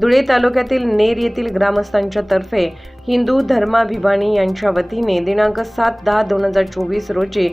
धुळे तालुक्यातील नेर येथील ग्रामस्थांच्या तर्फे हिंदू धर्माभिमानी यांच्या वतीने दिनांक सात दहा दोन हजार चोवीस रोजी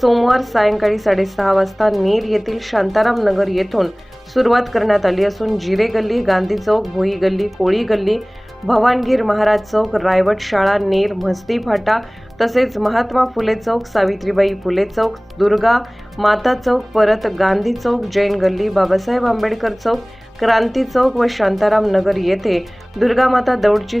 सोमवार सायंकाळी साडेसहा वाजता नेर येथील शांताराम नगर येथून सुरुवात करण्यात आली असून जिरे गल्ली गांधी चौक भोई गल्ली कोळी गल्ली भवानगीर महाराज चौक रायवट शाळा नेर म्हस्ती फाटा तसेच महात्मा फुले चौक सावित्रीबाई फुले चौक दुर्गा माता चौक परत गांधी चौक जैन गल्ली बाबासाहेब आंबेडकर चौक क्रांती चौक व शांताराम नगर येथे दुर्गामाता दौडची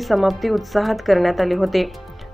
समाप्ती उत्साहात करण्यात आली होती.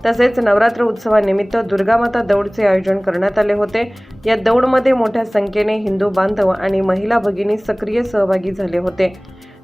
तसेच नवरात्र उत्सवानिमित्त दुर्गामाता दौडचे आयोजन करण्यात आले होते. या दौडमध्ये मोठ्या संख्येने हिंदू बांधव आणि महिला भगिनी सक्रिय सहभागी झाले होते.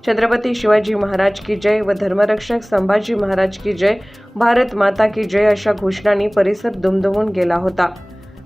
छत्रपती शिवाजी महाराज की जय व धर्मरक्षक संभाजी महाराज की जय भारत माता की जय अशा घोषणांनी परिसर दुमदुमून गेला होता.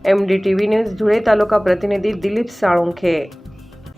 M D T V news Dhule तालुका प्रतिनिधी दिलीप साळुंखे.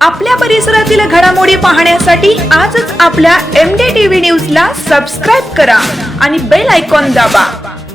आपल्या परिसरातील घडामोडी पाहण्यासाठी आजच आपल्या एम डी टीव्ही न्यूज ला सबस्क्राईब करा आणि बेल आयकॉन दाबा.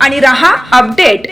आणि रहा अपडेट